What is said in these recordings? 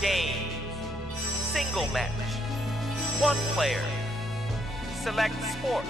Games. Single match. One player. Select sport.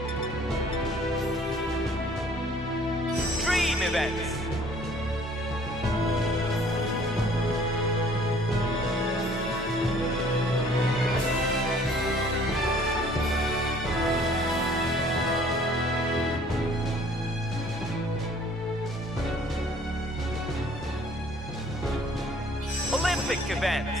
Events.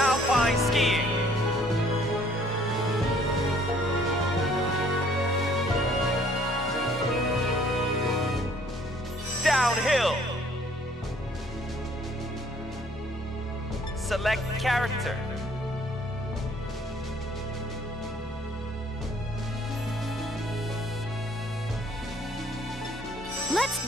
Alpine skiing.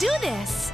Do this!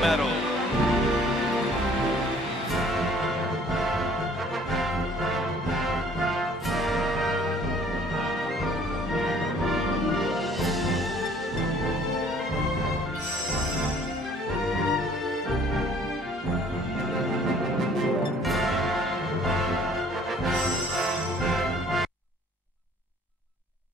Medal!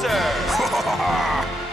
Bowser!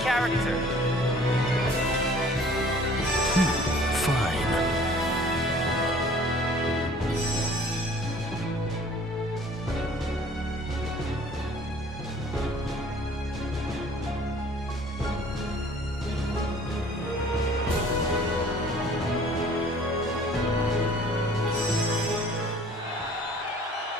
Character.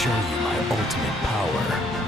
Show you my ultimate power.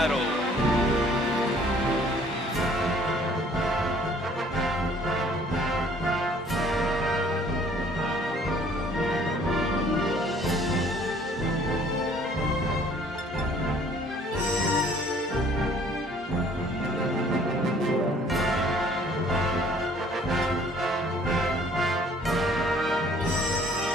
Medal!